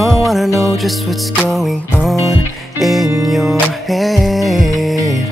wanna know just what's going on in your head.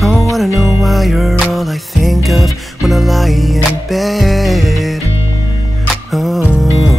I wanna know why you're all I think of when I lie in bed. Oh,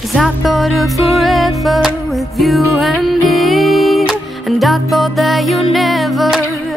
Cause I thought of forever with you and me. And I thought that you never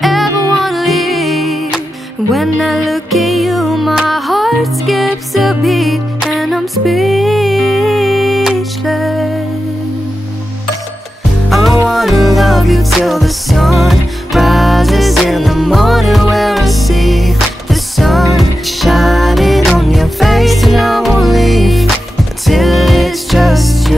ever wanna leave. And when I look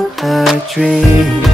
all a dream.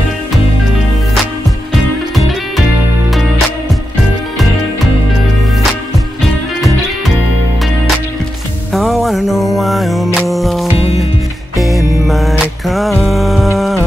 I wanna know why I'm alone in my car.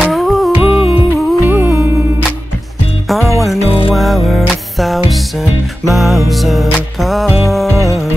Oh, I wanna know why we're a thousand miles apart.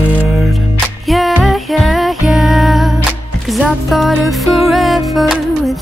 yeah, yeah, yeah. Cause I thought of forever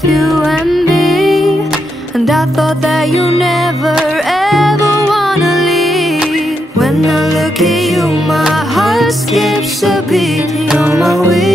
you and me. And I thought that you never ever wanna leave. When I look at you, my heart skips a beat. You're my weakness.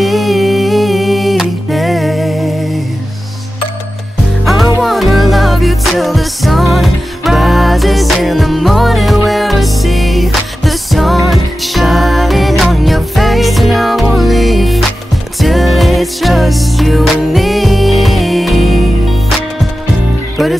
I wanna love you till the sun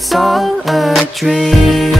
it's all a dream.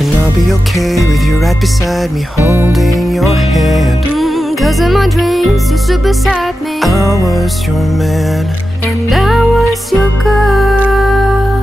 And I'll be okay with you right beside me, holding your hand. Mm, Cause in my dreams, you stood beside me. I was your man. And I was your girl.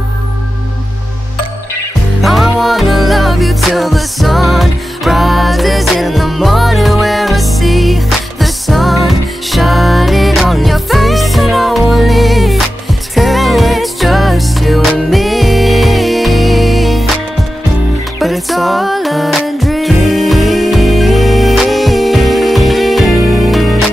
I wanna love you till the sun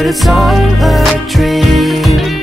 but it's all a dream.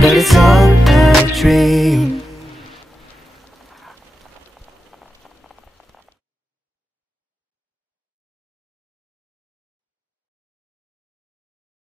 But it's all a dream.